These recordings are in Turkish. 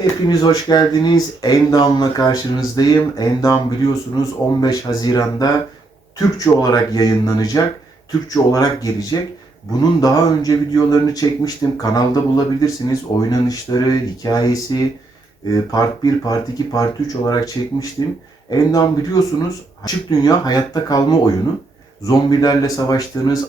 Hepiniz hoş geldiniz. Endam'la karşınızdayım. Endam biliyorsunuz 15 Haziran'da Türkçe olarak yayınlanacak. Türkçe olarak gelecek. Bunun daha önce videolarını çekmiştim. Kanalda bulabilirsiniz. Oynanışları, hikayesi, e, part 1, part 2, part 3 olarak çekmiştim. Endam biliyorsunuz açık dünya hayatta kalma oyunu. Zombilerle savaştığınız,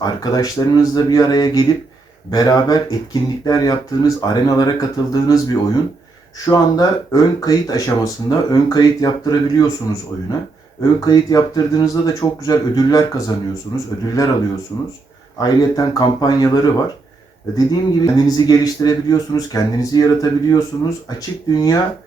arkadaşlarınızla bir araya gelip beraber etkinlikler yaptığınız, arenalara katıldığınız bir oyun. Şu anda ön kayıt aşamasında ön kayıt yaptırabiliyorsunuz oyuna. Ön kayıt yaptırdığınızda da çok güzel ödüller kazanıyorsunuz, ödüller alıyorsunuz. Ayrıca kampanyaları var. Dediğim gibi kendinizi geliştirebiliyorsunuz, kendinizi yaratabiliyorsunuz. Açık dünya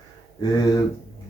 e,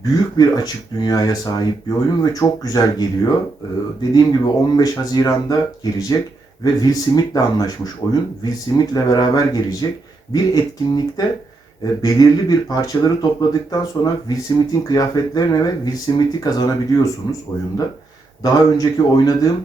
büyük bir açık dünyaya sahip bir oyun ve çok güzel geliyor. E, dediğim gibi 15 Haziran'da gelecek ve Will Smith'le anlaşmış oyun. Will Smith'le beraber gelecek. Bir etkinlikte e, belirli bir parçaları topladıktan sonra Will Smith'in kıyafetlerine ve Will Smith'i kazanabiliyorsunuz oyunda. Daha önceki oynadığım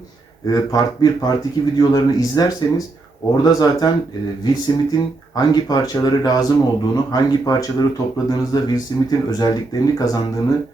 e, Part 1, Part 2 videolarını izlerseniz orada zaten e, Will Smith'in hangi parçaları lazım olduğunu, hangi parçaları topladığınızda Will Smith'in özelliklerini kazandığını,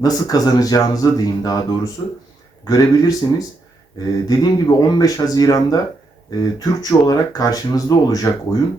nasıl kazanacağınızı diyeyim daha doğrusu görebilirsiniz. E, Dediğim gibi 15 Haziran'da e, Türkçe olarak karşınızda olacak oyun.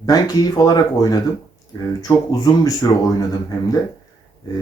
Ben keyif alarak oynadım. Ee, Çok uzun bir süre oynadım hem de. Ee,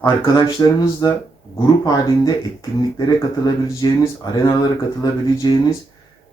Arkadaşlarınızla grup halinde etkinliklere katılabileceğiniz, arenalara katılabileceğiniz,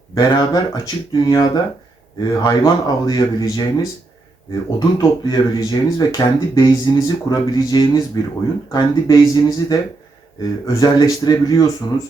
beraber açık dünyada e, hayvan avlayabileceğiniz, e, odun toplayabileceğiniz ve kendi base'inizi kurabileceğiniz bir oyun. Kendi base'inizi de e, özelleştirebiliyorsunuz.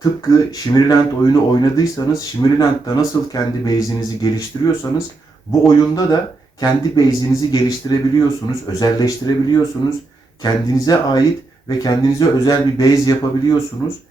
Tıpkı Shimmerland oyunu oynadıysanız, Shimmerland'da nasıl kendi base'inizi geliştiriyorsanız bu oyunda da kendi base'inizi geliştirebiliyorsunuz, özelleştirebiliyorsunuz. Kendinize ait ve kendinize özel bir base yapabiliyorsunuz.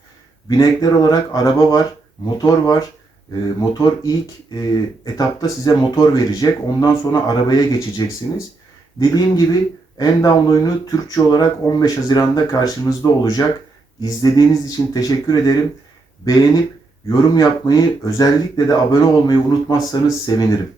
Binekler olarak araba var, motor var. E, motor ilk e, etapta size motor verecek. Ondan sonra arabaya geçeceksiniz. Dediğim gibi Endown oyunu Türkçe olarak 15 Haziran'da karşınızda olacak. İzlediğiniz için teşekkür ederim. Beğenip yorum yapmayı, özellikle de abone olmayı unutmazsanız sevinirim.